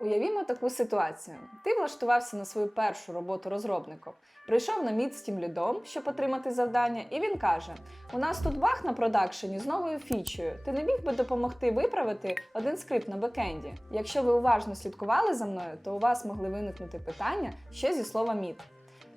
Уявімо таку ситуацію. Ти влаштувався на свою першу роботу розробником. Прийшов на міт з тим лідом, щоб отримати завдання, і він каже: У нас тут баг на продакшені з новою фічею. Ти не міг би допомогти виправити один скрипт на бекенді. Якщо ви уважно слідкували за мною, то у вас могли виникнути питання ще зі слова міт.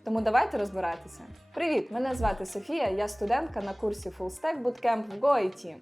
Тому давайте розбиратися. Привіт! Мене звати Софія, я студентка на курсі Full Stack Bootcamp в GoIT.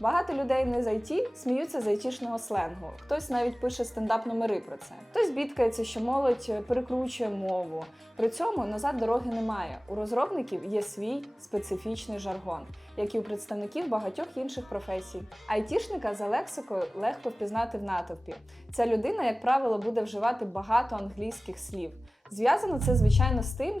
Багато людей не з сміються з айтішного сленгу. Хтось навіть пише стендап номери про це. Хтось бідкається, що молодь перекручує мову. При цьому назад дороги немає. У розробників є свій специфічний жаргон, як і у представників багатьох інших професій. Айтішника за лексикою легко впізнати в натовпі. Ця людина, як правило, буде вживати багато англійських слів. Зв'язано це, звичайно, з тим,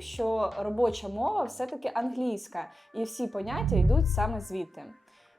що робоча мова все-таки англійська, і всі поняття йдуть саме звідти.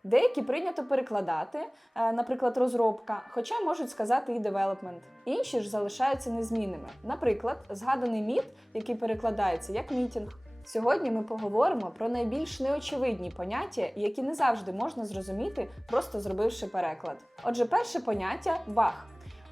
Деякі прийнято перекладати, е, наприклад, розробка, хоча можуть сказати і девелопмент. Інші ж залишаються незмінними. Наприклад, згаданий міт, який перекладається як мітінг. Сьогодні ми поговоримо про найбільш неочевидні поняття, які не завжди можна зрозуміти, просто зробивши переклад. Отже, перше поняття баг.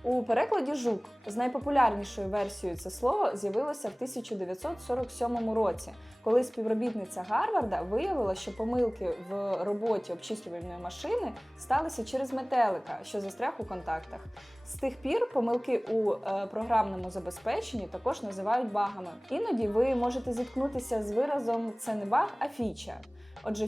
У перекладі жук з найпопулярнішою версією це слово з'явилося в 1947 році, коли співробітниця Гарварда виявила, що помилки в роботі обчислювальної машини сталися через метелика, що застряг у контактах. З тих пір помилки у е, програмному забезпеченні також називають багами. Іноді ви можете зіткнутися з виразом це не баг, а фіча. Отже,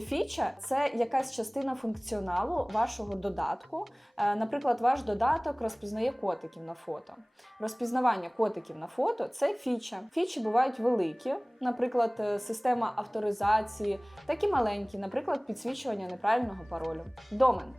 фіча це якась частина функціоналу вашого додатку. Е, Наприклад, ваш додаток розпізнає котиків на фото. Розпізнавання котиків на фото це фіча. Фічі бувають великі, наприклад, е, система авторизації, такі маленькі, наприклад, підсвічування неправильного паролю. Домен.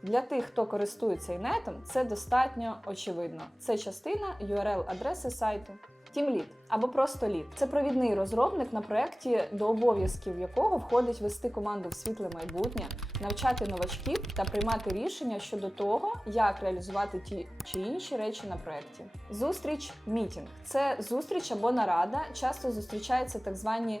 Для тих, хто користується інетом, це достатньо очевидно. Це частина URL-адреси сайту. Тімлід або просто Lead. це провідний розробник на проєкті, до обов'язків якого входить вести команду в світле майбутнє, навчати новачків та приймати рішення щодо того, як реалізувати ті чи інші речі на проєкті. Зустріч мітінг це зустріч або нарада. Часто зустрічаються так звані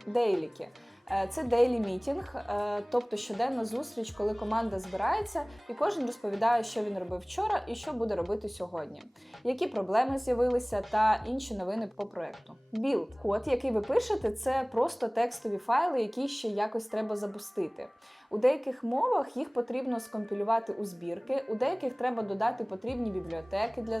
дейліки. Е, Це дейлі мітінг, е, тобто щоденна зустріч, коли команда збирається і кожен розповідає, що він робив вчора і що буде робити сьогодні, які проблеми з'явилися та інші новини по проекту. Білд код, який ви пишете, це просто текстові файли, які ще якось треба запустити. У деяких мовах їх потрібно скомпілювати у збірки, у деяких треба додати потрібні бібліотеки для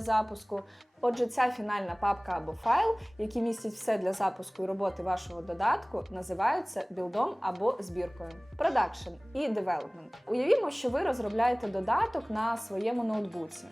запуску. Отже, ця фінальна папка або файл, які містять все для запуску і роботи вашого додатку, називаються білдом або збіркою. Продакшн і девелопмент. Уявімо, що ви розробляєте додаток на своєму ноутбуці.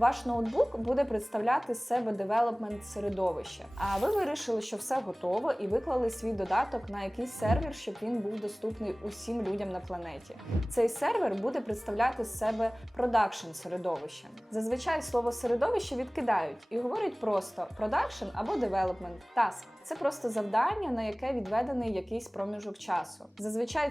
Ваш ноутбук буде представляти з себе девелопмент середовище. А ви вирішили, що все готово, і виклали свій додаток на якийсь сервер, щоб він був доступний усім людям на планеті. Цей сервер буде представляти з себе продакшн середовище. Зазвичай слово середовище відкидають і говорять просто продакшн або девелопмент. Task – це просто завдання, на яке відведений якийсь проміжок часу. Зазвичай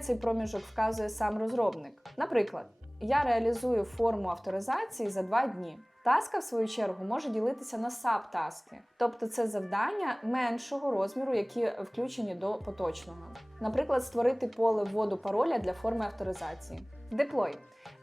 цей проміжок вказує сам розробник. Наприклад, я реалізую форму авторизації за два дні. Таска, в свою чергу, може ділитися на саб-таски, тобто це завдання меншого розміру, які включені до поточного. Наприклад, створити поле вводу пароля для форми авторизації. Деплой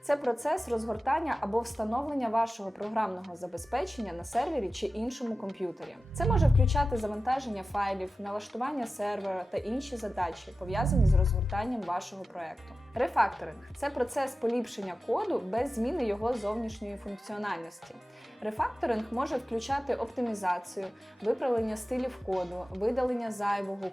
це процес розгортання або встановлення вашого програмного забезпечення на сервері чи іншому комп'ютері. Це може включати завантаження файлів, налаштування сервера та інші задачі, пов'язані з розгортанням вашого проекту. Рефакторинг це процес поліпшення коду без зміни його зовнішньої функціональності. Рефакторинг може включати оптимізацію, виправлення стилів коду, видалення зайвого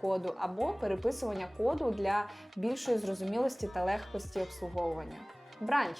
коду або переписування коду для більшої зрозумілості та легкості обслуговування. Бранч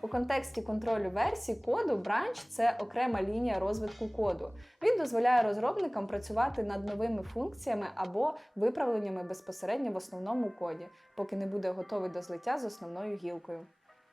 у контексті контролю версій коду бранч це окрема лінія розвитку коду. Він дозволяє розробникам працювати над новими функціями або виправленнями безпосередньо в основному коді, поки не буде готовий до злиття з основною гілкою.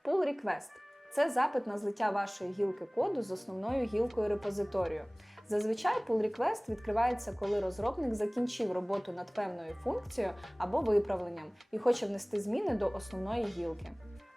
Pull request це запит на злиття вашої гілки коду з основною гілкою репозиторію. Зазвичай pull request відкривається, коли розробник закінчив роботу над певною функцією або виправленням і хоче внести зміни до основної гілки.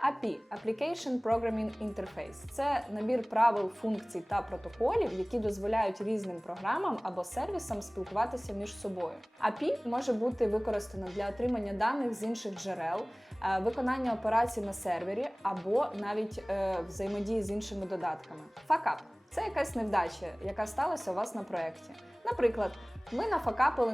API – Application Programming Interface – це набір правил, функцій та протоколів, які дозволяють різним програмам або сервісам спілкуватися між собою. API може бути використано для отримання даних з інших джерел, е, виконання операцій на сервері або навіть е, взаємодії з іншими додатками. Факап це якась невдача, яка сталася у вас на проєкті. Наприклад, ми нафакапили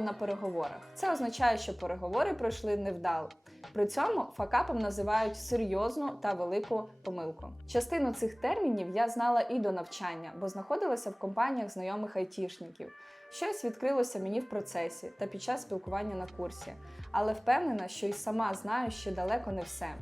на переговорах. Це означає, що переговори пройшли невдало. При цьому факапом називають серйозну та велику помилку. Частину цих термінів я знала і до навчання, бо знаходилася в компаніях знайомих айтішників. Щось відкрилося мені в процесі та під час спілкування на курсі, але впевнена, що й сама знаю ще далеко не все.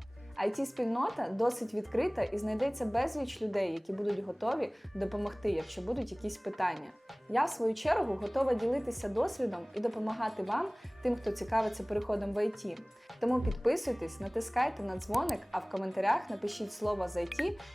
It спільнота досить відкрита і знайдеться безліч людей, які будуть готові допомогти, якщо будуть якісь питання. Я, в свою чергу, готова ділитися досвідом і допомагати вам, тим, хто цікавиться переходом в IT. Тому підписуйтесь, натискайте на дзвоник, а в коментарях напишіть слово з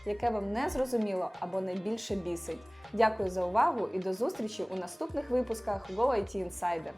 яке вам не зрозуміло або найбільше бісить. Дякую за увагу і до зустрічі у наступних випусках Go IT Insider.